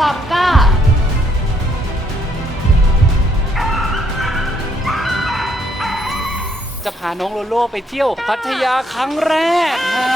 ความกล้า จะพาน้องโลโลไปเที่ยวพัทยาครั้งแรกค่ะ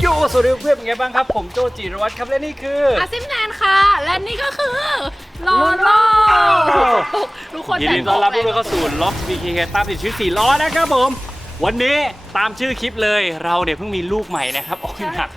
โยสวัสดีเพื่อนเป็นไงบ้างครับ ผมโจจิรวัตรครับและนี่คือ อาซิมแนนค่ะ และนี่ก็คือ โลโลทุกคนยินดีต้อนรับทุกคนเข้าสู่ล็อกบีเคตามติดชีวิตสี่ล้อนะครับผม วันนี้ตามชื่อคลิปเลยเราเนี่ยเพิ่งมีลูกใหม่นะครับออกหนัก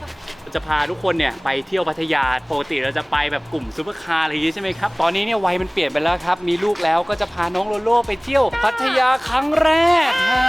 จะพาทุกคนเนี่ยไปเที่ยวพัทยาปกติเราจะไปแบบกลุ่มซูเปอร์คาร์อะไรอย่างงี้ใช่ไหมครับ ตอนนี้เนี่ยวัยมันเปลี่ยนไปแล้วครับ มีลูกแล้วก็จะพาน้องโลโลไปเที่ยวพัทยาครั้งแรกค่ะ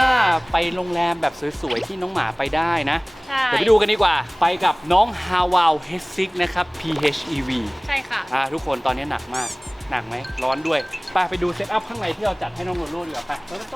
ไปโรงแรมแบบสวยๆที่น้องหมาไปได้นะ ใช่เดี๋ยวไปดูกันดีกว่า ไปกับน้องฮาวาวเฮดซิกนะครับ PHEV ใช่ค่ะ อ่าทุกคนตอนนี้หนักมาก หนักไหมร้อนด้วยไปไปดูเซตอัพข้างในที่เราจัดให้น้องโลโล่ดีกว่าไปเปิดป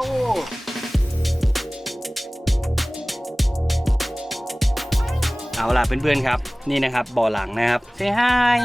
เอาล่ะเพื่อนๆครับ นี่นะครับเบาะหลังนะครับเซฮาย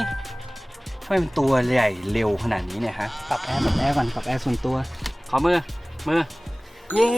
ทำไมมันตัวใหญ่เร็วขนาดนี้เนี่ยฮะปรับแอร์ปรับแอร์ก่อนปรับแอร์ส่วนตัว ขอมือมือเย้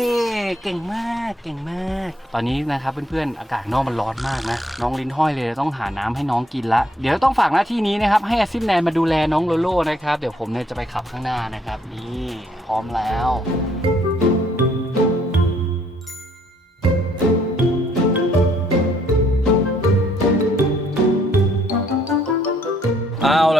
เก่งมากเก่งมาก ตอนนี้นะครับเพื่อนๆอากาศข้างนอกมันร้อนมากนะ น้องลิ้นห้อยเลยต้องหาน้ำให้น้องกินละ เดี๋ยวต้องฝากหน้าที่นี้นะครับให้อาซิมแนนมาดูแลน้องโลโล่นะครับ เดี๋ยวผมเนี่ยจะไปขับข้างหน้านะครับ นี่พร้อมแล้ว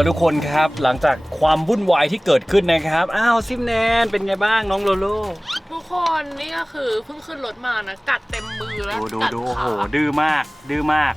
เอาล่ะทุกคนครับ หลังจากความวุ่นวายที่เกิดขึ้นนะครับ อ้าวซิมแนนเป็นไงบ้างน้องโลโล่ทุกคนนี่ก็คือเพิ่งขึ้นรถมานะ กัดเต็มมือแล้วดูดูกัดดูโอ้ขาโหดื้อมากดื้อมาก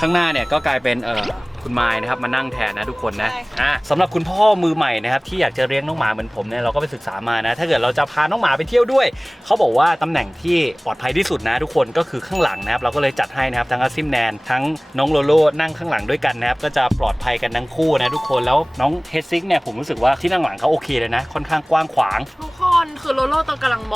ข้างหน้าเนี่ยก็กลายเป็นเออคุณไม้นะครับมานั่งแทนนะทุกคนนะอะสำหรับคุณพ่อมือใหม่นะครับที่อยากจะเลี้ยงน้องหมาเหมือนผมเนี่ยเราก็ไปศึกษามานะ ถ้าเกิดเราจะพาน้องหมาไปเที่ยวด้วย เขาบอกว่าตำแหน่งที่ปลอดภัยที่สุดนะทุกคนก็คือข้างหลังนะครับเราก็เลยจัดให้นะครับทั้งอาซิมแนนทั้งน้องโลโล่นั่งข้างหลังด้วยกันนะครับก็จะปลอดภัยกันทั้งคู่นะทุกคนแล้วน้องเฮดซิกเนี่ยผมรู้สึกว่าที่นั่งหลังเขาโอเคเลยนะ ค่อนข้างกว้างขวาง ทุกคนคือโลโล่ตอนกำลังม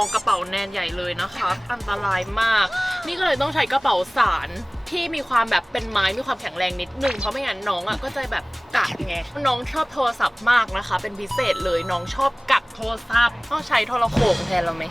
องกระเป๋าแนนใหญ่เลยนะคะอันตรายมาก นี่ก็เลยต้องใช้กระเป๋าสาร ที่มีความแบบเป็นไม้มีความแข็งแรงนิดนึงเพราะไม่งั้นน้องอะก็จะแบบกัดไงน้องชอบโทรศัพท์มากนะคะ เป็นพิเศษเลยน้องชอบกัดโทรศัพท์ต้องใช้โทรโขงแทนเราไหม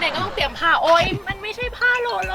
เด็กก็ต้องเตรียมผ้าโอ๊ยมันไม่ใช่ผ้าโลโล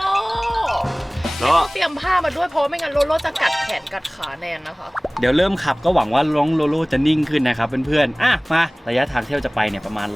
แล้วเตรียมผ้ามาด้วยเพราะว่าไม่งั้นโลโลจะกัดแขนกัดขาแนนนะคะเดี๋ยวเริ่มขับก็หวังว่าน้องโลโลจะนิ่งขึ้นนะครับเพื่อนๆอะมาระยะทางที่เราจะไปเนี่ยประมาณ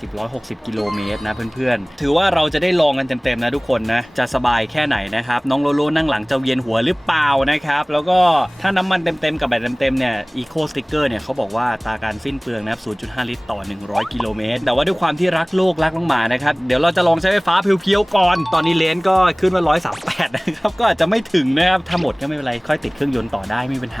150-160 กิโลเมตรนะเพื่อนๆ ถือว่าเราจะได้ลองกันเต็มๆนะทุกคนนะ จะสบายแค่ไหนนะครับ น้องโลโลนั่งหลังจะเวียนหัวหรือเปล่านะครับ แล้วก็ถ้าน้ำมันเต็มๆกับแบตเต็มๆเนี่ยอีโคสติกเกอร์เนี่ยเขาบอกว่าตาการสิ้นเปลืองนะครับ 0.5 ลิตรต่อ 100 กิโลเมตร แต่ว่าด้วยความที่รักโลกรักน้องหมานะครับ เดี๋ยวเราจะลองใช้ไฟฟ้าเพียวๆก่อน ตอนนี้เลนก็ขึ้นมา138นะครับ ก็อาจจะไม่ถึงนะครับ ถ้าหมดก็ไม่เป็นไร ค่อยติดเครื่องยนต์ต่อได้ไม่มีปัญห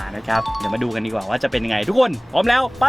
านะครับ เดี๋ยวมาดูกันดีกว่าว่าจะเป็นยังไงทุกคนพร้อมแล้วไป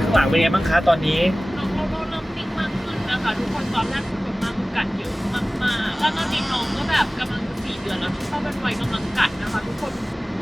ข้างหลังเป็นไงบ้างคะตอนนี้ น้องโลโลเริ่มนิ่งมากขึ้นนะคะ ทุกคนตอนแรกคือแบบมามันกัดเยอะมากๆแล้วตอนนี้น้องก็แบบกำลังจะสี่เดือนแล้วเข้าเป็นวัยกำลังกัดนะคะ ทุกคน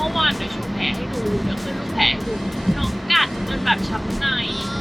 มื่อวานเดี๋ยวโชว์แผลให้ดูเดี๋ยวขึ้นรูปแผลให้ดูน้องกัดจนแบบช้ำใน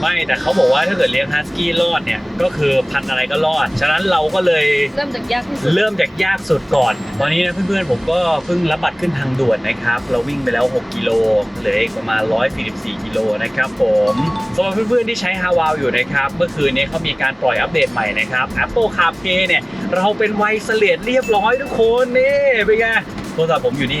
ไม่แต่เขาบอกว่าถ้าเกิดเลี้ยงฮัสกี้รอดเนี่ย ก็คือพันธุ์อะไรก็รอด ฉะนั้นเราก็เลยเริ่มจากยากที่สุดเริ่มจากยากสุดก่อน ตอนนี้นะเพื่อนๆผมก็เพิ่งรับบัตรขึ้นทางด่วนนะครับ เราวิ่งไปแล้ว 6 กิโลเหลืออีกประมาณ 144 กิโลนะครับผมสำหรับเพื่อนๆที่ใช้ฮาวาวอยู่นะครับเมื่อคืนนี้เขามีการปล่อยอัปเดตใหม่นะครับ Apple CarPlay เนี่ยเราเป็นไวเสเลดเรียบร้อยทุกคนนี่เป็นไง โทรศัพท์ผมอยู่นี่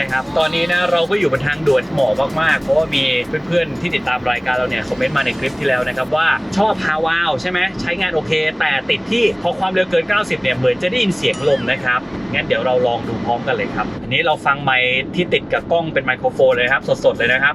นะครับ ตอนนี้นะเราก็อยู่บนทางด่วนเหมาะมากๆ เพราะว่ามีเพื่อนๆที่ติดตามรายการเราเนี่ยคอมเมนต์มาในคลิปที่แล้วนะครับว่าชอบฮาวาวใช่ไหมใช้งานโอเค แต่ติดที่พอความเร็วเกิน 90 เนี่ยเหมือนจะได้ยินเสียงลมนะครับงั้นเดี๋ยวเราลองดูพร้อมกันเลยครับอันนี้เราฟังไมค์ที่ติดกับกล้องเป็นไมโครโฟนเลยครับ สดๆเลยนะครับ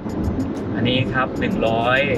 อันนี้ครับ 100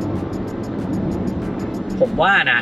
110 ผมว่านะ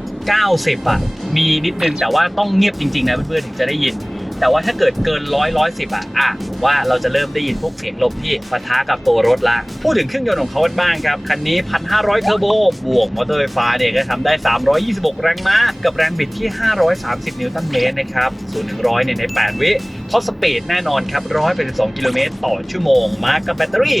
90อะมีนิดนึงแต่ว่าต้องเงียบจริงๆนะเพื่อนๆถึงจะได้ยิน แต่ว่าถ้าเกิดเกินร้อยร้อยสิบอะอะผมว่าเราจะเริ่มได้ยินพวกเสียงลมที่ปะทะกับตัวรถละพูดถึงเครื่องยนต์ของเขาบ้างครับ คันนี้ 1,500 เทอร์โบบวกมอเตอร์ไฟฟ้าเนี่ยก็ทำได้ 326 แรงม้า กับแรงบิดที่ 530 นิวตันเมตรนะครับ0 100เนี่ยใน 8 วิ ท็อปสเปดแน่นอนครับ 182 กิโลเมตรต่อชั่วโมง มากับแบตเตอรี่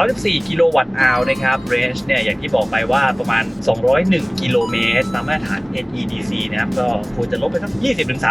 34 กิโลวัตต์อาวนะครับเรนจ์เนี่ยอย่างที่บอกไปว่าประมาณ 201 กิโลเมตรตามมาตรฐาน NEDC นะครับ ก็ควรจะลดไปสัก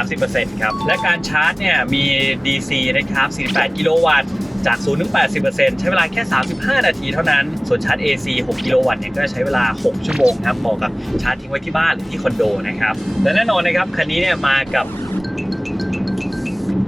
20-30%ครับ และการชาร์จเนี่ยมี DC นะครับ 48 กิโลวัตต์จาก0ถึง80%ใช้เวลาแค่ 35 นาทีเท่านั้น ส่วนชาร์จ AC 6 กิโลวัตต์เนี่ยก็ใช้เวลา 6 ชั่วโมงครับเหมาะกับชาร์จทิ้งไว้ที่บ้านหรือที่คอนโดนะครับ และแน่นอนนะครับ คันนี้เนี่ยมากับ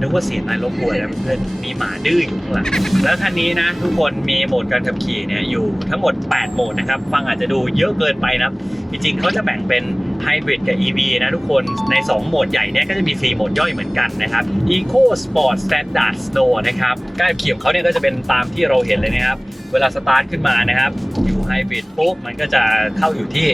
นึกว่าเสียงอะไรรบกวนนะเพื่อนมีหมาดื้ออยู่ข้างหลังแล้วคันนี้นะ ทุกคนมีโหมดการขับขี่เนี่ยอยู่ทั้งหมด 8 โหมดนะครับ ฟังอาจจะดูเยอะเกินไปนะครับจริงๆเขาจะแบ่งเป็นไฮบริดกับ EV นะทุกคนใน 2 โหมดใหญ่เนี่ยก็จะมี 4 โหมดย่อยเหมือนกันนะครับ Eco Sport Standard Snow นะครับการขี่ของเขาเนี่ยก็จะเป็นตามที่เราเห็นเลยนะครับ เวลาสตาร์ทขึ้นมานะครับ อยู่ไฮบริดปุ๊บมันก็จะเข้าอยู่ที่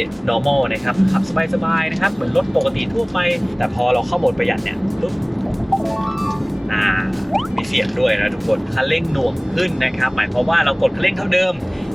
normal นะครับขับสบายๆนะครับ เหมือนรถปกติทั่วไป แต่พอเราเข้าโหมดประหยัดเนี่ยปุ๊บ อ่ามีเสียงด้วยนะทุกคนคันเร่งหน่วงขึ้นนะครับ หมายความว่าเรากดคันเร่งเท่าเดิม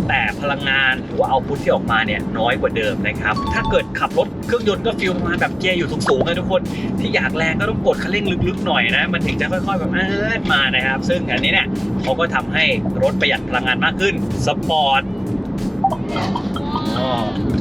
แต่พลังงานหรือว่าเอาพุทที่ออกมาเนี่ยน้อยกว่าเดิมนะครับ ถ้าเกิดขับรถเครื่องยนต์ก็ฟิลประมาณแบบเกียร์อยู่สูงๆนะทุกคนที่อยากแรงก็ต้องกดคันเร่งลึกๆหน่อยนะมันถึงจะค่อยๆแบบเอิ้มานะครับ ซึ่งอันนี้เนี่ยเขาก็ทำให้รถประหยัดพลังงานมากขึ้นสปอร์ต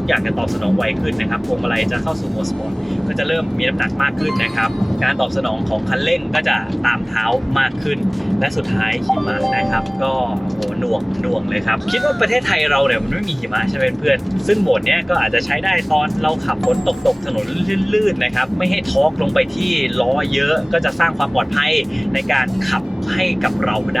กอย่างจะตอบสนองไวขึ้นนะครับพวงมาลัยจะเข้าสู่โหมดสปอร์ตก็จะเริ่มมีน้ำหนักมากขึ้นนะครับ การตอบสนองของคันเร่งก็จะตามเท้ามากขึ้น และสุดท้ายหิมะนะครับ ก็โหหน่วงหน่วงเลยครับ คิดว่าประเทศไทยเราเนี่ยมันไม่มีหิมะใช่ไหมเพื่อน ซึ่งโหมดเนี้ยก็อาจจะใช้ได้ตอนเราขับฝนตกตกถนนลื่นๆนะครับ ไม่ให้ทอร์กลงไปที่ล้อเยอะก็จะสร้างความปลอดภัยในการขับให้กับเราไ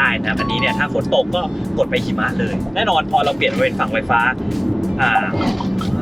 ด้นะอันนี้เนี่ยถ้าฝนตกก็กดไปหิมะเลย แน่นอนพอเราเปลี่ยนเป็นฝั่งไฟฟ้า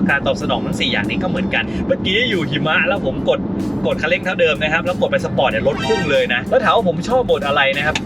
อ่าการตอบสนองทั้ง4อย่างนี้ก็เหมือนกัน เมื่อกี้อยู่หิมะแล้วผมกดกดคันเร่งเท่าเดิมนะครับ แล้วกดไปสปอร์ตเนี่ยรถพุ่งเลยนะ แล้วถามว่าผมชอบโหมดอะไรนะครับ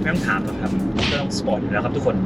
ไม่ต้องถามหรอกครับก็ต้องสปอร์ตอยู่แล้วครับทุกคน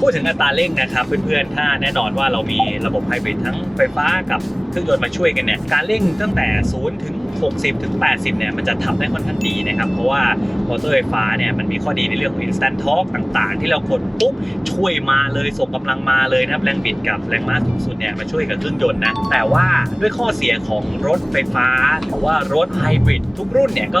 พูดถึงอัตราเร่งนะครับเพื่อนๆ ถ้าแน่นอนว่าเรามีระบบไฮบริดทั้งไฟฟ้ากับเครื่องยนต์มาช่วยกันเนี่ย การเร่งตั้งแต่0ถึง 60ถึง80เนี่ยมันจะทำได้ค่อนข้างดีนะครับ เพราะว่ามอเตอร์ไฟฟ้าเนี่ยมันมีข้อดีในเรื่องของ instant torque ต่างๆ ที่เรากดปุ๊บช่วยมาเลยส่งกำลังมาเลยนะครับแรงบิดกับแรงม้าสูงสุดเนี่ยมาช่วยกับเครื่องยนต์นะแต่ว่าด้วยข้อเสียของรถไฟฟ้าหรือว่ารถไฮบริดทุกรุ่นเนี่ยก็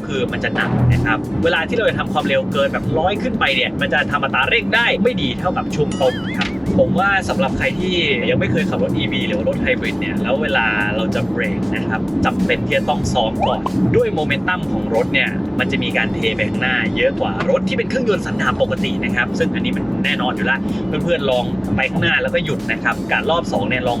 คือมันจะหนักนะครับเวลาที่เราจะทำความเร็วเกินแบบร้อยขึ้นไปเนี่ยมันจะทำอัตราเร่งได้ไม่ดีเท่ากับช่วงต้นครับ ผมว่าสำหรับใครที่ยังไม่เคยขับรถ EV หรือว่ารถไฮบริดเนี่ย แล้วเวลาเราจะเบรกนะครับจำเป็นที่จะต้องซ้อมก่อน ด้วยโมเมนตัมของรถเนี่ย มันจะมีการเทไปข้างหน้าเยอะกว่ารถที่เป็นเครื่องยนต์สันดาปปกตินะครับ ซึ่งอันนี้มันแน่นอนอยู่แล้ว เพื่อนๆลองไปข้างหน้าแล้วก็หยุดนะครับ การรอบ2เนี่ยลอง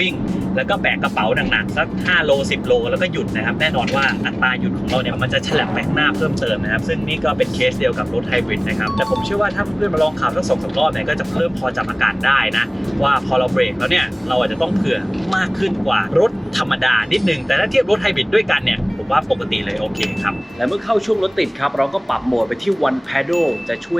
วิ่ง แล้วก็แบกกระเป๋าหนักๆสัก 5 โล 10 โล แล้วก็หยุดนะครับ แน่นอนว่าอัตราหยุดของเราเนี่ยมันจะฉลับไปข้างหน้าเพิ่มเติมนะครับ ซึ่งนี่ก็เป็นเคสเดียวกับรถไฮบริดนะครับ แต่ผมเชื่อว่าถ้าเพื่อนมาลองขับสักสองสารอบเนี่ยก็จะเริ่มพอจับอาการได้นะ ว่าพอเราเบรกแล้วเนี่ยเราอาจจะต้องเผื่อมากขึ้นกว่ารถธรรมดานิดนึงแต่ถ้าเทียบรถไฮบริดด้วยกันเนี่ย ว่าปกติเลยโอเคครับ และเมื่อเข้าช่วงรถติดครับ เราก็ปรับโหมดไปที่ one pedal จะช่ว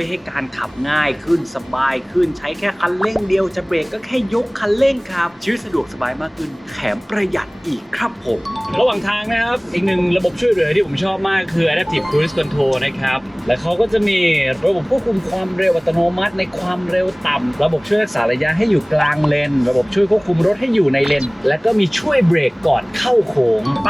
ยให้การขับง่ายขึ้นสบายขึ้นใช้แค่คันเร่งเดียวจะเบรกก็แค่ยกคันเร่งครับชีวิตสะดวกสบายมากขึ้นแถมประหยัดอีกครับผม ระหว่างทางนะครับ อีกหนึ่งระบบช่วยเหลือที่ผมชอบมากคือ adaptive cruise control นะครับ และเขาก็จะมีระบบควบคุมความเร็วอัตโนมัติในความเร็วต่ำระบบช่วยรักษาระยะให้อยู่กลางเลน ระบบช่วยควบคุมรถให้อยู่ในเลน และก็มีช่วยเบรกก่อนเข้าโค้งไป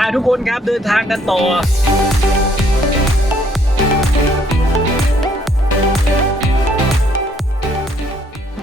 ทุกคนครับเดินทางกันต่อ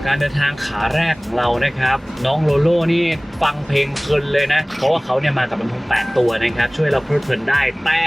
การเดินทางขาแรกของเรานะครับ น้องโลโล่นี่ฟังเพลงเพลินเลยนะ เพราะว่าเขาเนี่ยมากับลำโพง8ตัวนะครับ ช่วยเราเพลิดเพลินได้ แต่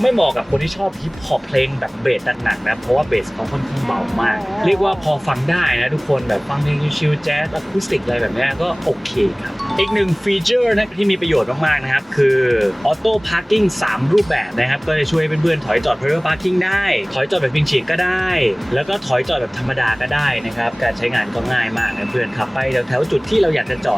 ไม่เหมาะกับคนที่ชอบฮิปฮอปเพลงแบบเบสหนักๆนะ เพราะว่าเบสเขาค่อนข้างเบามาก เรียกว่าพอฟังได้นะทุกคนแบบฟังเพลงชิลๆแจ๊สอะคูสติกอะไรแบบเนี้ยก็โอเคครับ อีกหนึ่งฟีเจอร์นะที่มีประโยชน์มากๆนะครับ คือออโต้พาร์กิ้ง3รูปแบบนะครับ ก็จะช่วยเพื่อนๆถอยจอด parallel parking ได้ ถอยจอดแบบพิงฉีกก็ได้ แล้วก็ถอยจอดแบบธรรมดาก็ได้นะครับ การใช้งานก็ง่ายมากนะเพื่อนขับไปแถวๆจุดที่เราอยากจะจอ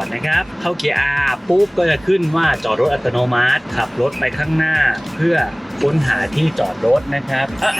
ดนะครับเข้าเกียร์ R ปุ๊บก็จะขึ้นว่าจอดรถอัตโนมัติ ขับรถไปข้างหน้า เพื่อค้นหาที่จอดรถนะครับอ่า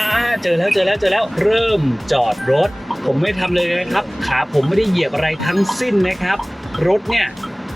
เจอแล้วเจอแล้วเจอแล้วเริ่มจอดรถ ผมไม่ทำเลยนะครับ ขาผมไม่ได้เหยียบอะไรทั้งสิ้นนะครับ รถเนี่ย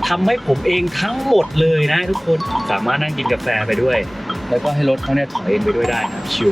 ทำให้ผมเองทั้งหมดเลยนะทุกคนสามารถนั่งกินกาแฟไปด้วย แล้วก็ให้รถเขาเนี่ยถอยเองไปด้วยได้นะชิว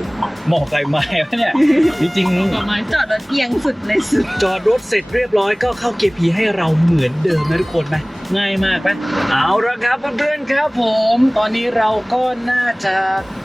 หมอกไกลไม้วะเนี่ยจริงๆต่อมาจอดรถเอียงสุดเลยสุดจอดรถเสร็จเรียบร้อยก็เข้าเกียร์พีให้เราเหมือนเดิมนะทุกคนไหมง่ายมากไหมเอาละครับเพื่อนๆครับผม ตอนนี้เราก็น่าจะ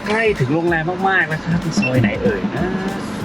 ใกล้ถึงโรงแรมมากๆแล้วครับซอยไหนเอ่ยนะ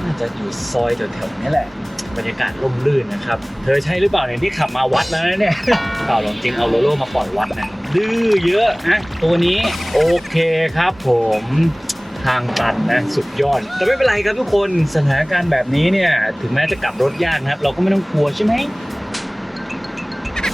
น่าจะอยู่ซอยแถวๆนี้แหละ บรรยากาศร่มรื่นนะครับ เธอใช่หรือเปล่าเนี่ยที่ขับมาวัดแล้วนะเนี่ยเปล่าหรอกจริงเอาโลโลมาปล่อยวัดนะดื้อเยอะนะตัวนี้โอเคครับผมทางตันนะสุดยอด แต่ไม่เป็นไรครับทุกคนสถานการณ์แบบนี้เนี่ย ถึงแม้จะกลับรถยากนะครับ เราก็ไม่ต้องกลัวใช่ไหม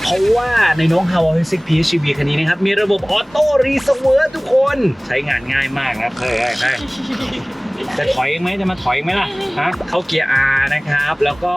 เพราะว่าในน้อง h a w a i i 6 PHEV คันนี้นะครับ มีระบบออโต้รีเ e เวิร์ทุกคน ใช้งานง่ายมากนะครับเฮ้ยเฮ้ยเฮ้ย จะถอยเองไหมจะมาถอยเองไหมล่ะฮะเข้าเกียร์ R นะครับ แล้วก็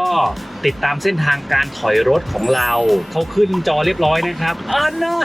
ติดตามเส้นทางการถอยรถของเรา เขาขึ้นจอเรียบร้อยนะครับอันนะ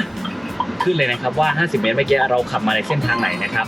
ขึ้นเลยนะครับว่า 50 เมตรเมื่อกี้เราขับมาในเส้นทางไหนนะครับ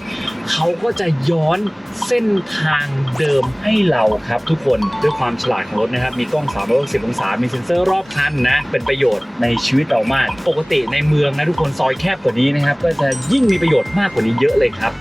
เขาก็จะย้อนเส้นทางเดิมให้เราครับทุกคนด้วยความฉลาดของรถนะครับ มีกล้อง 360 องศา มีเซ็นเซอร์รอบคันนะ เป็นประโยชน์ในชีวิตเรามาก ปกติในเมืองนะทุกคนซอยแคบกว่านี้นะครับ ก็จะยิ่งมีประโยชน์มากกว่านี้เยอะเลยครับ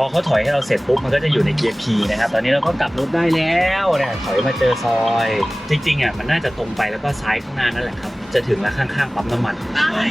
พอเขาถอยให้เราเสร็จปุ๊บมันก็จะอยู่ในเกียร์ P นะครับ ตอนนี้เราก็กลับรถได้แล้วเนี่ยถอยมาเจอซอย จริงๆอะมันน่าจะตรงไปแล้วก็ซ้ายข้างหน้านั่นแหละครับ จะถึงแล้วข้างๆปั๊มน้ำมัน ใช่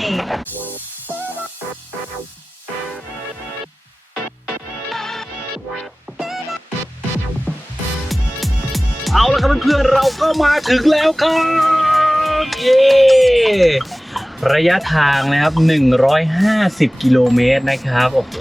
เอาละครับเพื่อนๆเราก็มาถึงแล้วครับ เย้ ระยะทางนะครับ 150 กิโลเมตรนะครับ โอ้โห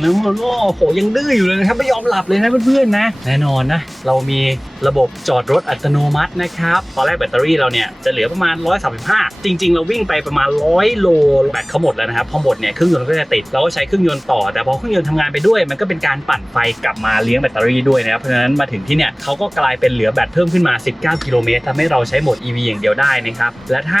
น้ำมันโอ้โหยังดื้ออยู่เลยนะครับ ไม่ยอมหลับเลยนะเพื่อนๆนะ แน่นอนนะ เรามีระบบจอดรถอัตโนมัตินะครับ ตอนแรกแบตเตอรี่เราเนี่ยจะเหลือประมาณ 135 จริง ๆ เราวิ่งไปประมาณ 100 โลแบตเขาหมดแล้วนะครับ พอหมดเนี่ยเครื่องยนต์ก็จะติด เราก็ใช้เครื่องยนต์ต่อ แต่พอเครื่องยนต์ทำงานไปด้วย มันก็เป็นการปั่นไฟกลับมาเลี้ยงแบตเตอรี่ด้วยนะครับ เพราะฉะนั้นมาถึงที่เนี่ยเขาก็กลายเป็นเหลือแบตเพิ่มขึ้นมา 19 กิโลเมตรทำให้เราใช้โหมด EV อย่างเดียวได้นะครับ และถ้า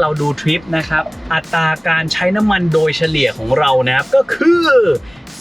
เราดูทริปนะครับ อัตราการใช้น้ำมันโดยเฉลี่ยของเรานะครับก็คือ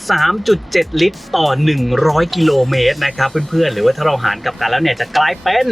3.7 ลิตรต่อ 100 กิโลเมตรนะครับเพื่อนๆ หรือว่าถ้าเราหารกลับกันแล้วเนี่ยจะกลายเป็น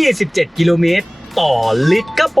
27 กิโลเมตรต่อลิตรครับผ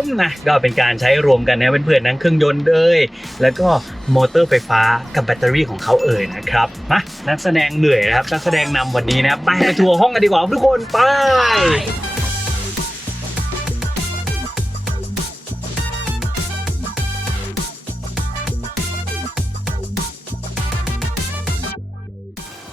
มนะก็เป็นการใช้รวมกันนะเพื่อนๆทั้งเครื่องยนต์เลยแล้วก็มอเตอร์ไฟฟ้ากับแบตเตอรี่ของเขาเอ่ยนะครับมานักแสดงเหนื่อยนะครับนักแสดงนำวันนี้นะไปไปทัวร์ห้องกันดีกว่าทุกคนไป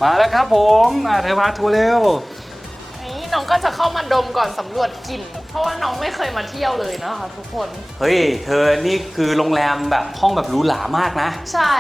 มาแล้วครับผมอ่าเทวาทัวร์เร็ว นี่น้องก็จะเข้ามาดมก่อนสำรวจกลิ่น เพราะว่าน้องไม่เคยมาเที่ยวเลยนะคะทุกคน เฮ้ย เธอนี่คือโรงแรมแบบห้องแบบหรูหรามากนะ ใช่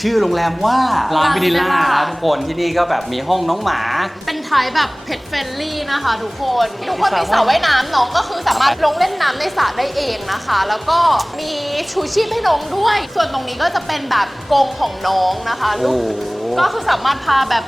ชื่อโรงแรมว่าลานวินิล่า Villa นะทุกคนที่นี่ก็แบบมีห้องน้องหมา เป็นไทยแบบเพ t เฟ n ลี่นะคะทุกคน ทุกคนมีสระว่ายน้ำน้องก็คือสามารถลงเล่นน้ำในสระได้เองนะคะ แล้วก็มีชูชีพให้น้องด้วย ส่วนตรงนี้ก็จะเป็นแบบกรงของน้องนะคะลูกก็คือสามารถพาแบบ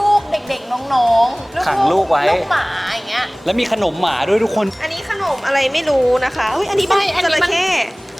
ลูกๆ เด็กๆ น้องๆขังลูกไว้ ลูกหมาอย่างเงี้ย แล้วมีขนมหมาด้วยทุกคน อันนี้ขนมอะไรไม่รู้นะคะอุ้ยอันนี้เป็นไม่อันจนี้ระมันเข้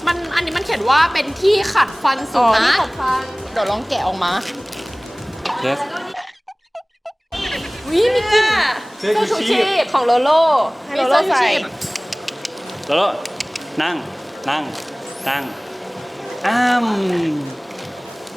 มันอันนี้มันเขียนว่าเป็นที่ขัดฟันสุอ๋อนัที่ขขัดฟันเดี๋ยวลองแกะออกมา yes วิมีกลิ่นเสื้อชูชีพ ของโลโล่ให้โลโล่ใส่ แล้วก็นั่ง นั่ง นั่งอ้าม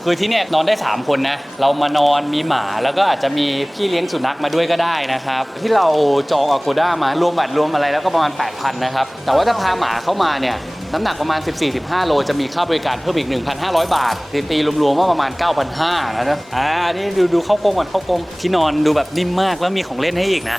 คือที่เนี่ยนอนได้ 3 คนนะ เรามานอนมีหมาแล้วก็อาจจะมีพี่เลี้ยงสุนัขมาด้วยก็ได้นะครับ ที่เราจองอ g โกด้ามารวมบัตรรวมอะไรแล้วก็ประมาณ 8,000 นะครับ แต่ว่าถ้าพาหมาเข้ามาเนี่ยน้ำหนักประมาณ 14-15 โล จะมีค่าบริการเพิ่มอีก 1,500 บาท ตีตีๆรวมๆว่าประมาณ 9,500แล้วนะอ่านี่ดูดูเข้ากรงก่อนเข้ากรงที่นอนดูแบบนิ่มมากแล้วมีของเล่นให้อีกนะ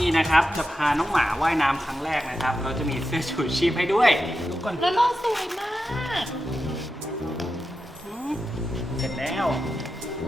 นี่นะครับจะพาน้องหมาว่ายน้ำครั้งแรกนะครับ เราจะมีเสื้อชูชีพให้ด้วยดูก่อนแล้วน้องสวยมากเสร็จแล้ว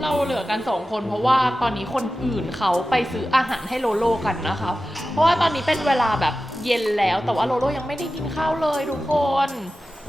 เราเหลือกันสองคนเพราะว่าตอนนี้คนอื่นเขาไปซื้ออาหารให้โลโลกันนะคะ เพราะว่าตอนนี้เป็นเวลาแบบเย็นแล้วแต่ว่าโลโลยังไม่ได้กินข้าวเลยทุกคน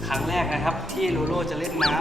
ครั้งแรกนะครับที่โลโลจะเล่นน้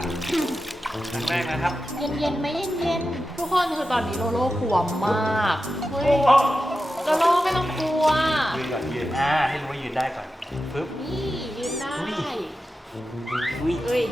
ำครั้งแรกนะครับเย็นเย็นๆไหมเย็นเย็นๆทุกคนคือตอนนี้โลโลกลัวมากเฮ้ย โลโลไม่ต้องกลัว ยืนก่อนยืนอ่าให้รู้ว่ายืนได้ก่อนปึ๊บ นี่ยืนได้อุ้ยฟอุ้ยเฮ้ย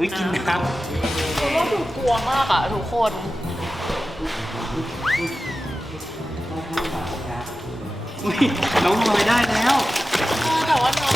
อุ้ยกินน้ำโลโลดูกลัวมากอะทุกคนอุ้ยน้องลอยได้แล้ว เออแต่ว่าน้อง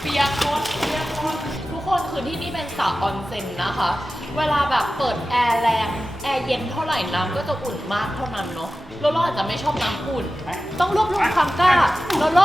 เปียกโคตรเปียกโคตรทุกคนคือที่นี่เป็นสระออนเซ็นนะคะ เวลาแบบเปิดแอร์แรง แอร์เย็นเท่าไหร่น้ำก็จะอุ่นมากเท่านั้นเนาะ โลโลอาจจะไม่ชอบน้ำอุ่นต้องรวบรวมความกล้าโลโล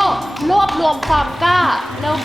รวบรวมความกล้าแล้ว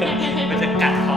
ม่ได้ช่วยนะมันจะกัดเขา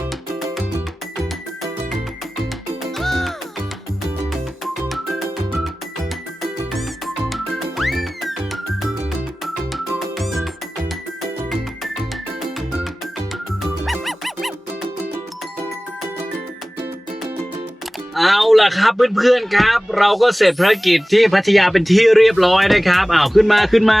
ล่ะครับเพื่อนๆครับ เราก็เสร็จภารกิจที่พัทยาเป็นที่เรียบร้อยนะครับอ้าวขึ้นมาขึ้นมา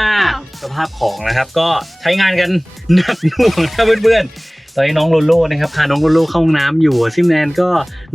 สภาพของนะครับ ก็ใช้งานกันหนักหน่วงนะครับเพื่อนๆ ตอนนี้น้องโลโลนะครับพาน้องโลโลเข้าห้องน้ำอยู่ซิมแนนก็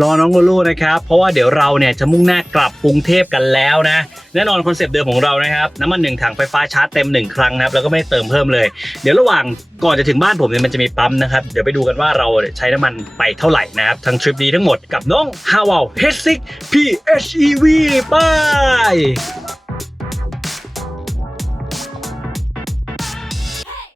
รอน้องโลโลนะครับ เพราะว่าเดี๋ยวเราเนี่ยจะมุ่งหน้ากลับกรุงเทพกันแล้วนะ แน่นอนคอนเซปต์เดิมของเรานะครับ น้ำมันหนึ่งถังไฟฟ้าชาร์จเต็มหนึ่งครั้งนะครับแล้วก็ไม่เติมเพิ่มเลย เดี๋ยวระหว่างก่อนจะถึงบ้านผมเนี่ยมันจะมีปั๊มนะครับ เดี๋ยวไปดูกันว่าเราใช้น้ำมันไปเท่าไหร่นะครับทั้งทริปนี้ทั้งหมดกับน้อง h a w a l H6 PHEV ไป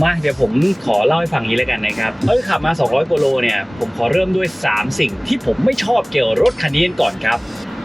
มาเดี๋ยวผมขอเล่าให้ฟังนี้แล้วกันนะครับเอ้ยขับมา 200กิโลเนี่ยผมขอเริ่มด้วย 3 สิ่งที่ผมไม่ชอบเกี่ยวรถคันนี้ก่อนครับ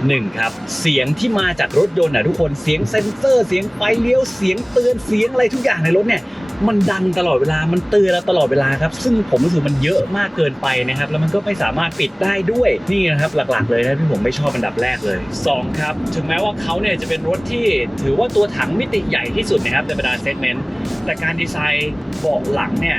1ครับเสียงที่มาจากรถยนต์นะทุกคนเสียงเซ็นเซอร์ เสียงไฟเลี้ยวเสียงเตือนเสียงอะไรทุกอย่างในรถเนี่ยมันดังตลอดเวลา มันเตือนเราตลอดเวลาครับ ซึ่งผมรู้สึกมันเยอะมากเกินไปนะครับ แล้วมันก็ไม่สามารถปิดได้ด้วย นี่นะครับหลักๆเลยนะที่ผมไม่ชอบอันดับแรกเลย 2 ครับ ถึงแม้ว่าเขาเนี่ยจะเป็นรถที่ถือว่าตัวถังมิติใหญ่ที่สุดนะครับในบรรดาเซกเมนต์ แต่การดีไซน์เบาะหลังเนี่ย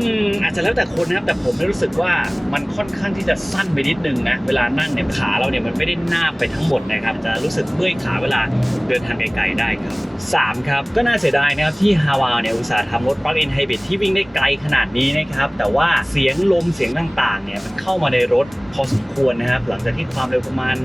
อืมอาจจะแล้วแต่คนนะครับแต่ผมไม่รู้สึกว่ามันค่อนข้างที่จะสั้นไปนิดนึงนะเวลานั่งเนี่ยขาเราเนี่ยมันไม่ได้หน้าไปทั้งหมดนะครับจะรู้สึกเมื่อยขาเวลาเดินทางไกลๆได้ครับ3ครับก็น่าเสียดายนะครับที่ฮาวาเนี่ยอุตสาห์ทำรถ plug-in hybrid ที่วิ่งได้ไกลขนาดนี้นะครับแต่ว่าเสียงลมเสียงต่างๆเนี่ยมันเข้ามาในรถพอสมควรนะครับหลังจากที่ความเร็วประมาณ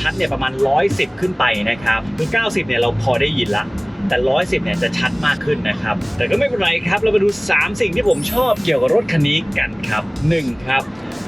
ชัดๆเนี่ยประมาณ 110 ขึ้นไปนะครับคือ 90เนี่ยเราพอได้ยินละ แต่ 110 เนี่ยจะชัดมากขึ้นนะครับ แต่ก็ไม่เป็นไรครับ เรามาดู 3 สิ่งที่ผมชอบเกี่ยวกับรถคันนี้กันครับ 1 ครับ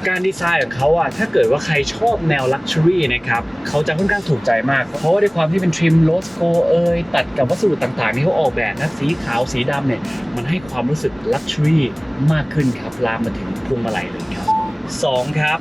การดีไซน์ของเขาอะถ้าเกิดว่าใครชอบแนวลักชัวรี่นะครับเขาจะค่อนข้างถูกใจมาก เพราะว่าด้วยความที่เป็นทริมโลสโกเอยตัดกับวัสดุต่างๆที่เขาออกแบบนะสีขาวสีดำเนี่ย มันให้ความรู้สึกลักชัวรี่มากขึ้นครับลามมาถึงพวงมาลัยเลยครับ 2 ครับ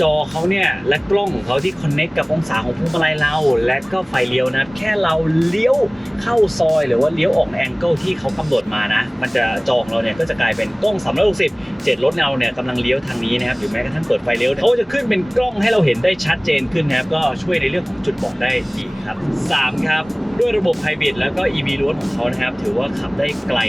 จอเขาเนี่ยและกล้องของเขาที่คอนเน็กกับองศาของพวงมาลัยเรา และก็ไฟเลี้ยวนะแค่เราเลี้ยวเข้าซอย หรือว่าเลี้ยวออกแองเกิลที่เขากำหนดมานะ มันจะจองเราเนี่ยก็จะกลายเป็นกล้อง360เจ็ดรถเราเนี่ยกำลังเลี้ยวทางนี้นะครับหรือแม้กระทั่งเปิดไฟเลี้ยวเขาจะขึ้นเป็นกล้องให้เราเห็นได้ชัดเจนขึ้นนะครับก็ช่วยในเรื่องของจุดบอกได้ดีครับ 3 ครับ ด้วยระบบไฮบริดแล้วก็ EV ล้วนของเขานะครับถือว่าขับได้ไกล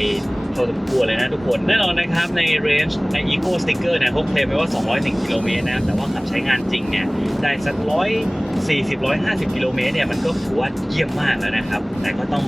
พอสมควรเลยนะทุกคนแน่นอนนะครับในเรนจ์ใน Eco Sticker เนี่ยเขาเคลมไว้ว่า 201 กิโลเมตรนะแต่ว่าขับใช้งานจริงเนี่ยได้สัก140 150 กิโลเมตรเนี่ยมันก็ถือว่าเยี่ยมมากแล้วนะครับ แต่ก็ต้อง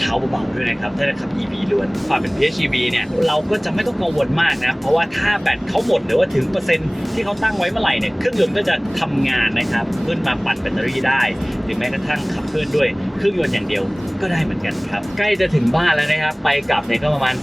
เท้าเบาๆด้วยนะครับถ้าจะขับ EV ล้วนความเป็น PHEV เนี่ยเราก็จะไม่ต้องกังวลมากนะ เพราะว่าถ้าแบตเขาหมดหรือว่าถึงเปอร์เซ็นต์ที่เขาตั้งไว้เมื่อไหร่เนี่ยเครื่องยนต์ก็จะทำงานนะครับขึ้นมาปั่นแบตเตอรี่ได้ หรือแม้กระทั่งขับเคลื่อนด้วยเครื่องยนต์อย่างเดียวก็ได้เหมือนกันครับ ใกล้จะถึงบ้านแล้วนะครับ ไปกลับเนี่ยก็ประมาณ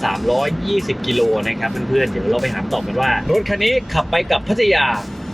320 กิโลนะครับเพื่อนๆเดี๋ยวเราไปหาคำตอบกันว่า รถคันนี้ขับไปกับพัทยา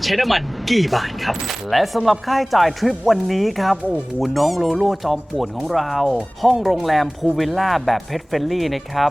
ใช้น้ำมัน กี่บาทครับ และสำหรับค่าใช้จ่ายทริปวันนี้ครับ โอ้โห น้องโลโลจอมป่วนของเรา ห้องโรงแรมพูวิลล่าแบบเพ t เฟ l ลี่นะครับ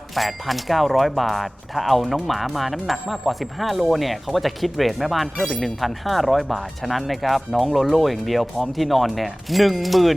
8,900 บาท ถ้าเอาน้องหมามาน้ำหนักมากกว่า 15 โลเนี่ย เขาก็จะคิดเรทแม่บ้านเพิ่มอีก 1,500 บาท ฉะนั้นนะครับ น้องโลโลอย่างเดียวพร้อมที่นอนเนี่ย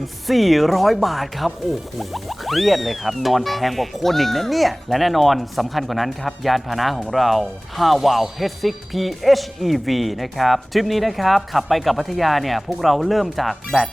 1400 บาทครับ โอ้โห เครียดเลยครับ นอนแพงกว่าคนอีกนะเนี่ย และแน่นอนสำคัญกว่านั้นครับ ยานพาหนะของเรา h a w a l h e 6 PHEV นะครับ ทริปนี้นะครับขับไปกับพัทยาเนี่ย พวกเราเริ่มจากแบต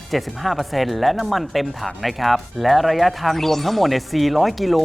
75%และน้ำมันเต็มถังนะครับ และระยะทางรวมทั้งหมดเนี่ย 400 กิโล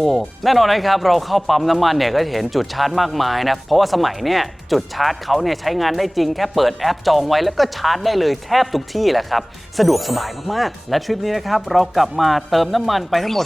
แน่นอนนะครับ เราเข้าปั๊มน้ำมันเนี่ย ก็เห็นจุดชาร์จมากมายนะ เพราะว่าสมัยเนี่ยจุดชาร์จเขาเนี่ยใช้งานได้จริงแค่เปิดแอปจองไว้แล้วก็ชาร์จได้เลยแทบทุกที่แหละครับ สะดวกสบายมากๆ และทริปนี้นะครับเรากลับมาเติมน้ำมันไปทั้งหมด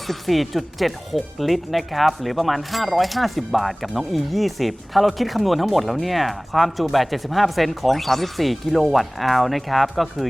14.76 ลิตรนะครับหรือประมาณ 550 บาทกับน้อง E 20 ถ้าเราคิดคำนวณทั้งหมดแล้วเนี่ยความจุแบต 75%ของ 34 กิโลวัตวัตต์อาวนะครับ ก็คือ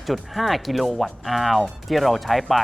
25.5 กิโลวัตต์อาวที่เราใช้ไป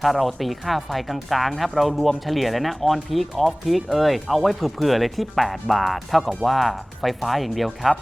ถ้าเราตีค่าไฟกลางๆนะครับ เรารวมเฉลี่ยเลยนะ on peak off peak เอ่ย เอาไว้เผื่อๆเลยที่ 8 บาท เท่ากับว่าไฟฟ้าอย่างเดียวครับ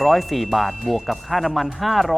204 บาท บวกกับค่าน้ำมัน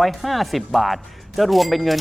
550 บาท จะรวมเป็นเงิน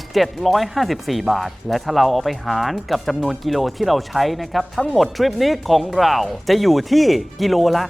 754 บาท และถ้าเราเอาไปหารกับจำนวนกิโลที่เราใช้นะครับ ทั้งหมดทริปนี้ของเราจะอยู่ที่กิโลละ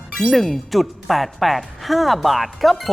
1.885 บาทครับผ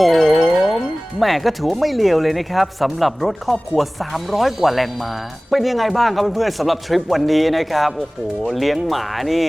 มแหมก็ถือว่าไม่เลวเลยนะครับสำหรับรถครอบครัว 300 กว่าแรงม้า เป็นยังไงบ้างครับเพื่อนๆสำหรับทริปวันนี้นะครับโอ้โหเลี้ยงหมานี่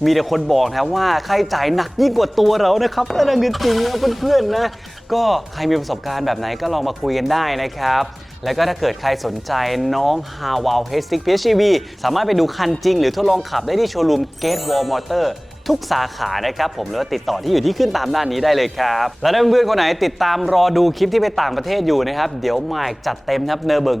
มีแต่คนบอกนะว่าค่าใช้จ่ายหนักยิ่งกว่าตัวเรานะครับนั่นนะคือจริงนะเพื่อนๆนะ ก็ใครมีประสบการณ์แบบไหนก็ลองมาคุยกันได้นะครับ แล้วก็ถ้าเกิดใครสนใจน้อง h a w a l h e s t i c PHEV สามารถไปดูคันจริงหรือทดลองขับได้ที่โชว์รูม Gate Wall Motor ทุกสาขานะครับผมแล้วติดต่อที่อยู่ที่ขึ้นตามด้านนี้ได้เลยครับ แล้วเพื่อนๆคนไหนติดตามรอดูคลิปที่ไปต่างประเทศอยู่นะครับ เดี๋ยวไมายจัดเต็มครับเนอร์เบิร์ก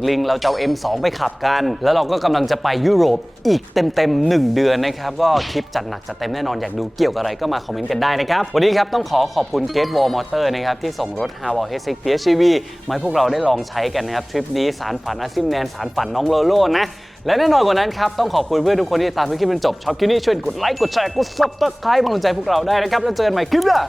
ลิงเราจะเอา M2 ไปขับกัน แล้วเราก็กำลังจะไปยุโรปอีกเต็มๆ1เดือนนะครับ ก็คลิปจัดหนักจัดเต็มแน่นอนอยากดูเกี่ยวกับอะไรก็มาคอมเมนต์กันได้นะครับวันนี้ครับต้องขอขอบคุณ Gate Wall Motor นะครับที่ส่งรถ h a w a l H6 PHEV มาให้พวกเราได้ลองใช้กันนะครับทริปนี้สารฝันอาซิมแนนสารฝันน้องโลโลนะ และแน่นอนกว่านั้นครับ ต้องขอบคุณเพื่อนทุกคนที่ตามทุกคลิปจนจบชอบคลิปนี้ช่วยกดไลค์กดแชร์กดซับสไครป์กำลังใจพวกเราได้นะครับแล้วเจอกันใหม่คลิปหน้า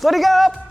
สวัสดีครับ